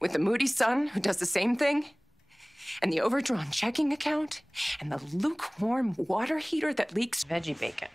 with the moody son who does the same thing, and the overdrawn checking account, and the lukewarm water heater that leaks veggie bacon.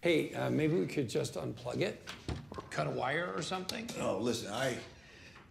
Hey, uh, maybe we could just unplug it or cut a wire or something? Oh, listen, I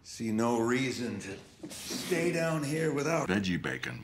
see no reason to stay down here without Veggie bacon.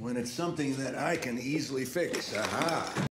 when it's something that I can easily fix. Aha.